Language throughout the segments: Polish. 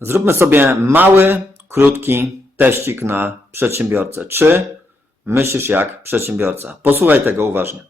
Zróbmy sobie mały, krótki teścik na przedsiębiorcę. Czy myślisz jak przedsiębiorca? Posłuchaj tego uważnie.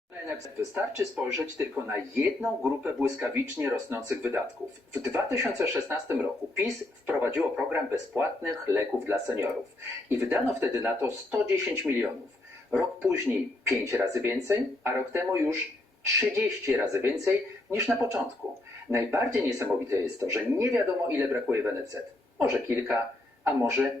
Wystarczy spojrzeć tylko na jedną grupę błyskawicznie rosnących wydatków. W 2016 roku PiS wprowadziło program bezpłatnych leków dla seniorów i wydano wtedy na to 110 milionów. Rok później 5 razy więcej, a rok temu już 30 razy więcej niż na początku. Najbardziej niesamowite jest to, że nie wiadomo ile brakuje w NFZ. Może kilka, a może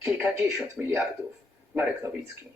kilkadziesiąt miliardów. Marek Nowicki.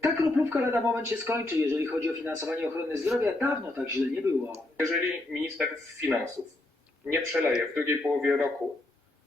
Ta kroplówka lada moment się skończy, jeżeli chodzi o finansowanie ochrony zdrowia. Dawno tak źle nie było. Jeżeli minister finansów nie przeleje w drugiej połowie roku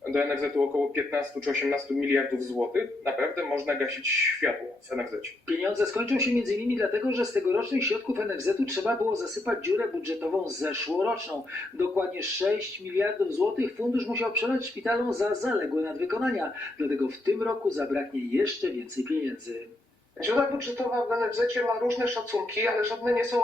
do NFZ-u około 15 czy 18 miliardów złotych, naprawdę można gasić światło w NFZ. Pieniądze skończą się m.in. dlatego, że z tegorocznych środków NFZ-u trzeba było zasypać dziurę budżetową zeszłoroczną. Dokładnie 6 miliardów złotych fundusz musiał przelać szpitalom za zaległe nadwykonania. Dlatego w tym roku zabraknie jeszcze więcej pieniędzy. Dziura budżetowa w NFZ ma różne szacunki, ale żadne nie są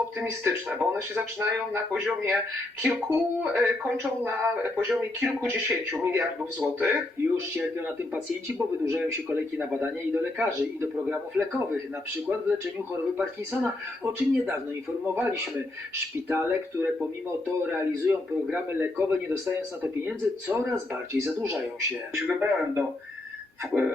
optymistyczne, bo one się zaczynają na poziomie kilku, e, kończą na poziomie kilkudziesięciu miliardów złotych. Już cierpią na tym pacjenci, bo wydłużają się kolejki na badania i do lekarzy, i do programów lekowych, na przykład w leczeniu choroby Parkinsona, o czym niedawno informowaliśmy. Szpitale, które pomimo to realizują programy lekowe, nie dostając na to pieniędzy, coraz bardziej zadłużają się. wybrałem do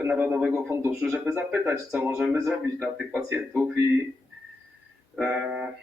Narodowego Funduszu, żeby zapytać, co możemy zrobić dla tych pacjentów i e,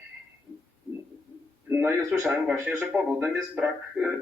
no i usłyszałem właśnie, że powodem jest brak, e,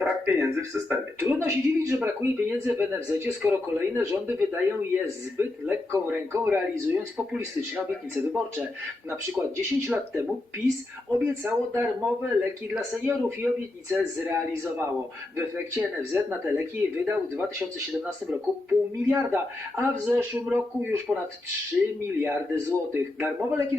brak pieniędzy w systemie. Trudno się dziwić, że brakuje pieniędzy w NFZ, skoro kolejne rządy wydają je zbyt lekką ręką, realizując populistyczne obietnice wyborcze. Na przykład 10 lat temu PiS obiecało darmowe leki dla seniorów i obietnicę zrealizowało. W efekcie NFZ na te leki wydał w 2017 roku pół miliarda, a w zeszłym roku już ponad 3 miliardy złotych. Darmowe leki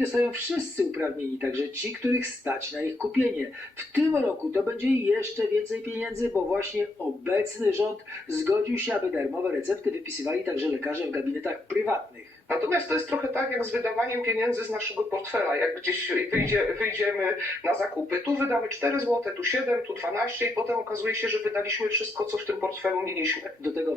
dostają wszyscy uprawnieni, także ci, których stać na ich kupienie. W tym roku to będzie jeszcze więcej pieniędzy, bo właśnie obecny rząd zgodził się, aby darmowe recepty wypisywali także lekarze w gabinetach prywatnych. Natomiast to jest trochę tak jak z wydawaniem pieniędzy z naszego portfela. Jak gdzieś wyjdzie, wyjdziemy na zakupy, tu wydamy 4 zł, tu 7, tu 12 i potem okazuje się, że wydaliśmy wszystko, co w tym portfelu mieliśmy. Do tego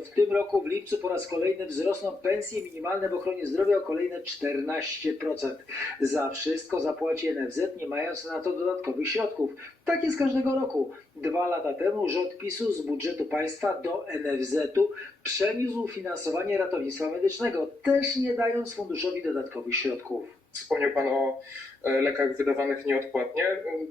w tym roku w lipcu po raz kolejny wzrosną pensje minimalne w ochronie zdrowia o kolejne 14%. Za wszystko zapłaci NFZ, nie mając na to dodatkowych środków. Tak jest każdego roku. Dwa lata temu rząd PiSu z budżetu państwa do NFZ-u przeniósł finansowanie ratownictwa medycznego, też nie dając funduszowi dodatkowych środków. Wspomniał Pan o e, lekach wydawanych nieodpłatnie.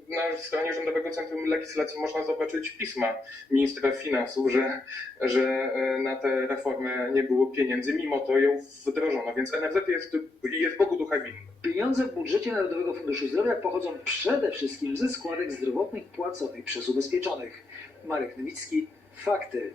Na stronie Rządowego Centrum Legislacji można zobaczyć pisma ministra finansów, że, że e, na tę reformę nie było pieniędzy, mimo to ją wdrożono, więc NFZ jest, jest Bogu ducha winny. Pieniądze w budżecie Narodowego Funduszu Zdrowia pochodzą przede wszystkim ze składek zdrowotnych płaconych przez ubezpieczonych. Marek Nowicki, fakty.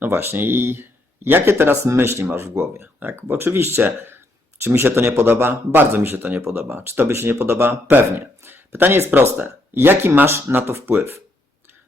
No właśnie, i jakie teraz myśli masz w głowie? Tak? Bo oczywiście, czy mi się to nie podoba? Bardzo mi się to nie podoba. Czy tobie się nie podoba? Pewnie. Pytanie jest proste. Jaki masz na to wpływ?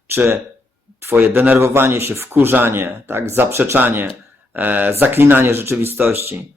Czy twoje denerwowanie się, wkurzanie, tak, zaprzeczanie, e, zaklinanie rzeczywistości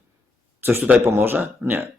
coś tutaj pomoże? Nie.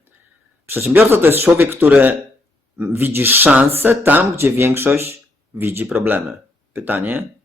Przedsiębiorca to jest człowiek, który widzi szansę tam, gdzie większość widzi problemy. Pytanie,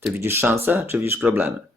ty widzisz szansę, czy widzisz problemy?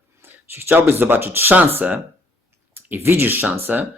Jeśli chciałbyś zobaczyć szansę i widzisz szansę,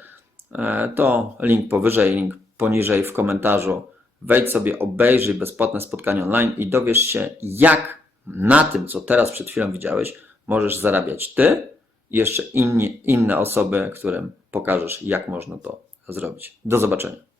e, to link powyżej, link poniżej w komentarzu. Wejdź sobie, obejrzyj bezpłatne spotkanie online i dowiesz się, jak na tym, co teraz przed chwilą widziałeś, możesz zarabiać ty i jeszcze inni, inne osoby, którym pokażesz, jak można to zrobić. Do zobaczenia.